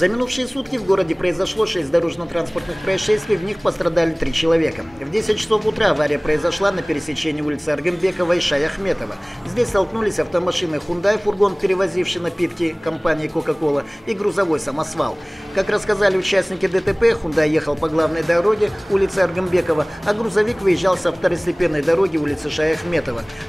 За минувшие сутки в городе произошло 6 дорожно-транспортных происшествий, в них пострадали 3 человека. В 10 часов утра авария произошла на пересечении улицы Аргамбекова и Шая Ахметова. Здесь столкнулись автомашины Hyundai, фургон, перевозивший напитки компании Coca-Cola, и грузовой самосвал. Как рассказали участники ДТП, Hyundai ехал по главной дороге улицы Аргамбекова, а грузовик выезжал со второстепенной дороги улицы Шая Ахметова.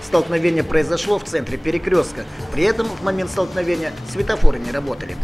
Столкновение произошло в центре перекрестка. При этом в момент столкновения светофоры не работали.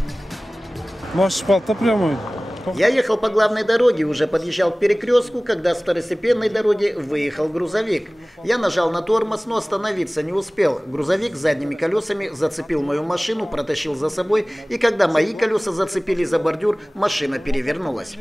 Маш шпалта прямой. Я ехал по главной дороге, уже подъезжал к перекрестку, когда с второстепенной дороги выехал грузовик. Я нажал на тормоз, но остановиться не успел. Грузовик задними колесами зацепил мою машину, протащил за собой, и когда мои колеса зацепили за бордюр, машина перевернулась.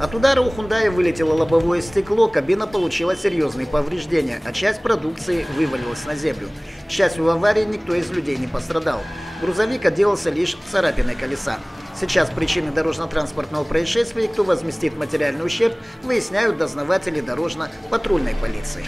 От удара у Хундаи вылетело лобовое стекло, кабина получила серьезные повреждения, а часть продукции вывалилась на землю. К счастью, в аварии никто из людей не пострадал. Грузовик отделался лишь царапиной колеса. Сейчас причины дорожно-транспортного происшествия и кто возместит материальный ущерб, выясняют дознаватели дорожно-патрульной полиции.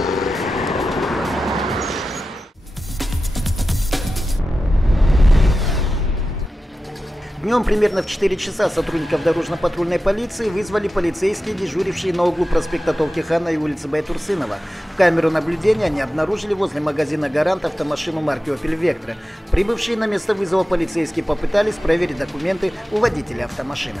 Днем примерно в 4 часа сотрудников дорожно-патрульной полиции вызвали полицейские, дежурившие на углу проспекта Толкихана и улицы Байтурсынова. В камеру наблюдения они обнаружили возле магазина «Гарант» автомашину марки «Опель Вектра». Прибывшие на место вызова полицейские попытались проверить документы у водителя автомашины.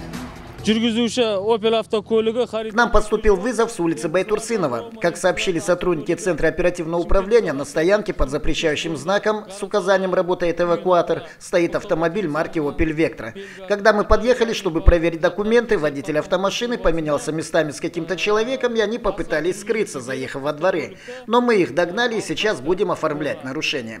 жүргізуші опель автокөлігі К нам поступил вызов с улицы Байтурсынова. Как сообщили сотрудники Центра оперативного управления, на стоянке под запрещающим знаком с указанием «Работает эвакуатор» стоит автомобиль марки Opel Vectra. Когда мы подъехали, чтобы проверить документы, водитель автомашины поменялся местами с каким-то человеком, и они попытались скрыться, заехав во дворы. Но мы их догнали и сейчас будем оформлять нарушение.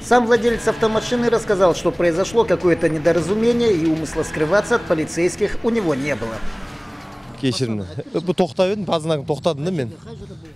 Сам владелец автомашины рассказал, что произошло какое-то недоразумение и умысла скрываться от полицейских у него не было. кешірімді бұл тоқтап едім по знакам тоқтадым да мен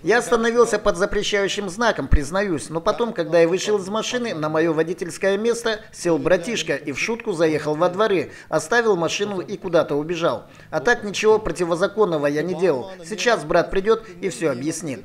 Я остановился под запрещающим знаком, признаюсь, но потом, когда я вышел из машины, на мое водительское место сел братишка и в шутку заехал во дворы, оставил машину и куда-то убежал. А так ничего противозаконного я не делал. Сейчас брат придет и все объяснит.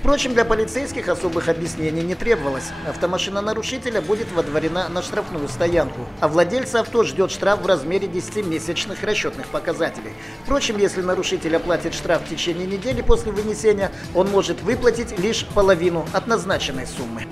Впрочем, для полицейских особых объяснений не требовалось. Автомашина нарушителя будет водворена на штрафную стоянку, а владельца авто ждет штраф в размере 10-месячных расчетных показателей. Впрочем, если нарушитель оплатит штраф в течение недели после вынесения, он может выплатить лишь половину от назначенной суммы.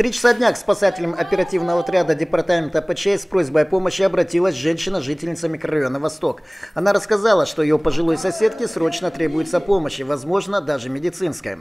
Три часа дня к спасателям оперативного отряда департамента ПЧС с просьбой о помощи обратилась женщина-жительница микрорайона «Восток». Она рассказала, что ее пожилой соседке срочно требуется помощь, и, возможно, даже медицинская.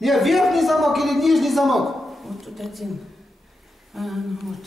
Не, верхний замок или нижний замок? Вот тут один. А, ну вот.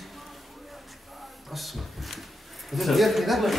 Это верхний, да? Вот.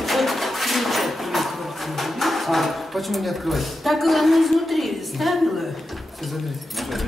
А, почему не открывать? Так она изнутри ставила. Все, заберите.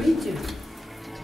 Видите?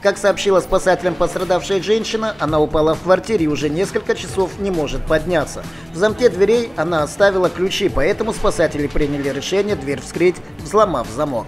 Как сообщила спасателям пострадавшая женщина, она упала в квартире и уже несколько часов не может подняться. В замке дверей она оставила ключи, поэтому спасатели приняли решение дверь вскрыть, взломав замок.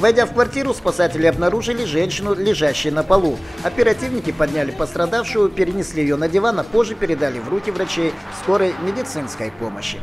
Войдя в квартиру, спасатели обнаружили женщину, лежащую на полу. Оперативники подняли пострадавшую, перенесли ее на диван, а позже передали в руки врачей скорой медицинской помощи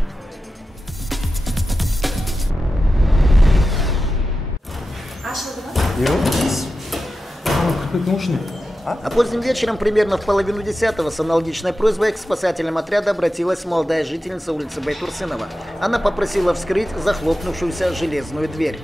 быть нужны. А? а? поздним вечером, примерно в половину десятого, с аналогичной просьбой к спасателям отряда обратилась молодая жительница улицы Байтурсинова. Она попросила вскрыть захлопнувшуюся железную дверь.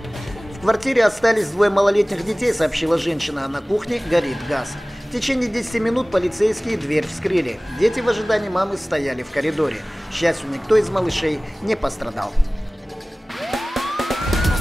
В квартире остались двое малолетних детей, сообщила женщина, а на кухне горит газ. В течение 10 минут полицейские дверь вскрыли. Дети в ожидании мамы стояли в коридоре. К счастью, никто из малышей не пострадал.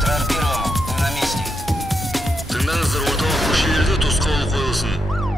Утром на месте. 13 Hmm.